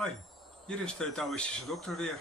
Hoi, hier is de Taoïstische dokter weer.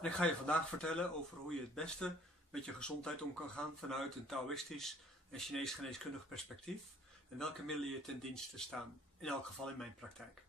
En ik ga je vandaag vertellen over hoe je het beste met je gezondheid om kan gaan vanuit een Taoïstisch en Chinees geneeskundig perspectief en welke middelen je ten dienste staan, in elk geval in mijn praktijk.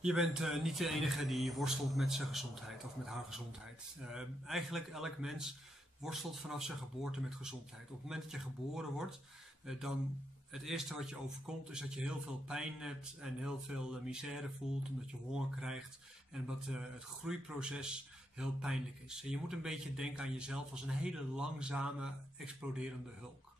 Je bent uh, niet de enige die worstelt met zijn gezondheid of met haar gezondheid. Uh, eigenlijk elk mens worstelt vanaf zijn geboorte met gezondheid. Op het moment dat je geboren wordt, uh, dan het eerste wat je overkomt is dat je heel veel pijn hebt en heel veel misère voelt, omdat je honger krijgt en omdat het groeiproces heel pijnlijk is. En je moet een beetje denken aan jezelf als een hele langzame, exploderende hulk.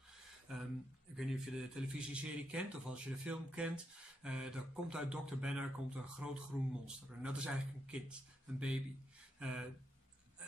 Um, ik weet niet of je de televisieserie kent of als je de film kent. Uh, komt uit Dr. Banner komt een groot groen monster. En dat is eigenlijk een kind, een baby.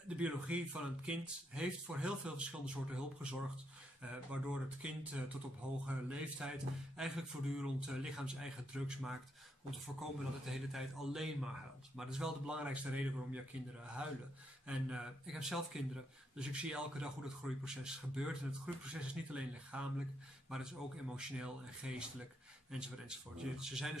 De biologie van een kind heeft voor heel veel verschillende soorten hulp gezorgd. Uh, waardoor het kind uh, tot op hoge leeftijd eigenlijk voortdurend uh, lichaams-eigen drugs maakt. Om te voorkomen dat het de hele tijd alleen maar huilt. Maar dat is wel de belangrijkste reden waarom jouw kinderen huilen. En ik heb zelf kinderen, dus ik zie elke dag hoe dat groeiproces gebeurt. En het groeiproces is niet alleen lichamelijk, maar het is ook emotioneel en geestelijk enzovoort enzovoort. Je, ze zijn een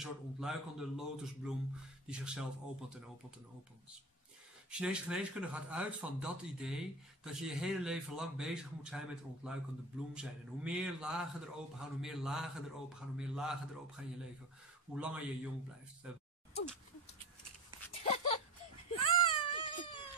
soort ontluikende lotusbloem die zichzelf opent en opent en opent. Chinese geneeskunde gaat uit van dat idee dat je je hele leven lang bezig moet zijn met ontluikende bloem zijn. En hoe meer lagen er open gaan, hoe meer lagen er open gaan, hoe meer lagen er open gaan in je leven, hoe langer je jong blijft.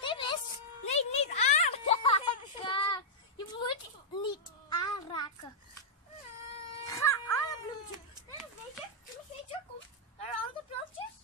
Dennis, nee, niet aanraken. Je moet niet aanraken. Ga alle bloemetjes. Dennis, weet je, Dennis, weet je, kom naar de andere plantjes.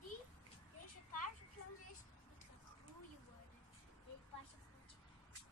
Die, deze paarse plantjes, moet gaan groeien worden. Deze paarse plantje.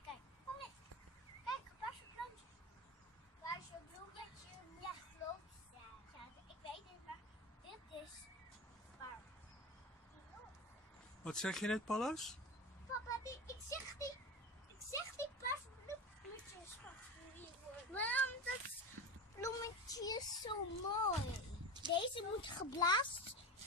Kijk, kom eens. Kijk, paarse plantjes. Paarse bloemetje, ja, klopt. Ja, ja, ik weet het, maar dit is waar. Wat zeg je net, Pallas? Papa, die, ik zeg die, ik zeg die paarse bloemetjes worden. Waarom dat bloemetje is zo mooi? Deze moet geblazen,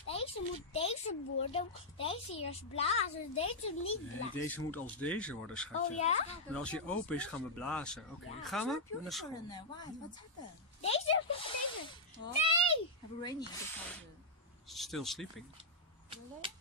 deze moet deze worden, deze eerst blazen, deze niet blazen. Nee, deze moet als deze worden, schatje. Oh ja? En als die open is, gaan we blazen. Oké, gaan we? Naar school. What's happened? Deze, deze. Nee! Have this house. Still sleeping. Really?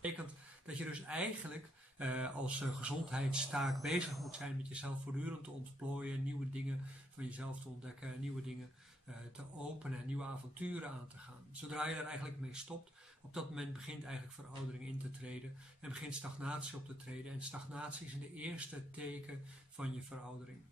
Betekent dat je dus eigenlijk uh, als uh, gezondheidstaak bezig moet zijn met jezelf voortdurend te ontplooien, nieuwe dingen van jezelf te ontdekken, nieuwe dingen uh, te openen, nieuwe avonturen aan te gaan. Zodra je daar eigenlijk mee stopt, op dat moment begint eigenlijk veroudering in te treden en begint stagnatie op te treden. En stagnatie is in de eerste teken van je veroudering.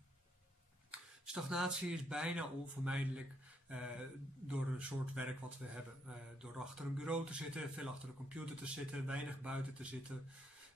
Stagnatie is bijna onvermijdelijk uh, door een soort werk wat we hebben. Uh, door achter een bureau te zitten, veel achter een computer te zitten, weinig buiten te zitten,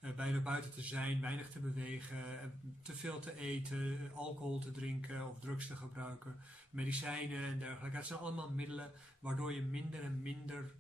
uh, weinig buiten te zijn, weinig te bewegen, te veel te eten, alcohol te drinken of drugs te gebruiken, medicijnen en dergelijke. Dat zijn allemaal middelen waardoor je minder en minder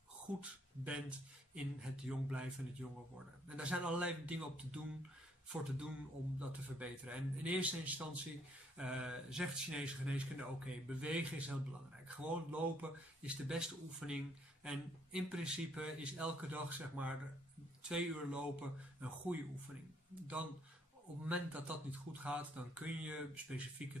goed bent in het jong blijven en het jonger worden. En daar zijn allerlei dingen op te doen, voor te doen om dat te verbeteren. En in eerste instantie uh, zegt Chinese geneeskunde, oké, bewegen is heel belangrijk. Gewoon lopen is de beste oefening. En in principe is elke dag, zeg maar, twee uur lopen een goede oefening. Dan, op het moment dat dat niet goed gaat, dan kun je specifieke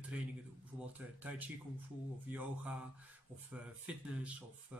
trainingen doen. Bijvoorbeeld uh, Tai Chi Kung Fu of yoga of uh, fitness of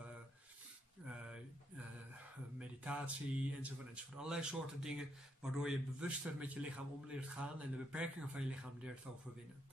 meditatie enzovoort, enzovoort. Allerlei soorten dingen waardoor je bewuster met je lichaam om leert gaan en de beperkingen van je lichaam leert overwinnen.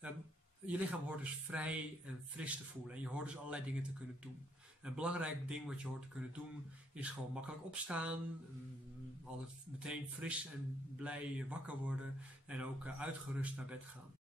Um, je lichaam hoort dus vrij en fris te voelen en je hoort dus allerlei dingen te kunnen doen. Een belangrijk ding wat je hoort te kunnen doen is gewoon makkelijk opstaan, um, altijd meteen fris en blij wakker worden en ook uh, uitgerust naar bed gaan.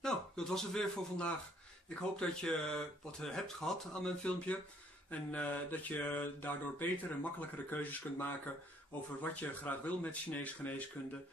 Nou, dat was het weer voor vandaag. Ik hoop dat je wat hebt gehad aan mijn filmpje en uh, dat je daardoor betere en makkelijkere keuzes kunt maken over wat je graag wil met Chinese geneeskunde.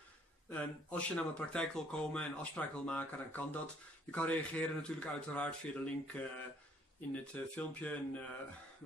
En als je naar mijn praktijk wil komen en afspraak wil maken, dan kan dat. Je kan reageren natuurlijk uiteraard via de link uh, in het uh, filmpje en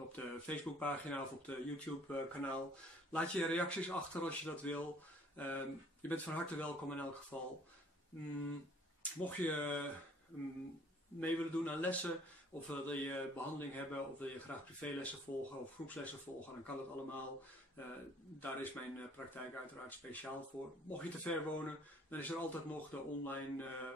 op de Facebookpagina of op de YouTube kanaal. Laat je reacties achter als je dat wil. Um, je bent van harte welkom in elk geval. Mm, mocht je um, mee willen doen aan lessen, of wil je behandeling hebben, of wil je graag privélessen volgen of groepslessen volgen, dan kan dat allemaal. Uh, daar is mijn uh, praktijk uiteraard speciaal voor. Mocht je te ver wonen, dan is er altijd nog de online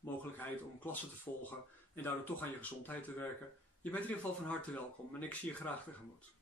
mogelijkheid om klassen te volgen en daardoor toch aan je gezondheid te werken. Je bent in ieder geval van harte welkom en ik zie je graag tegemoet.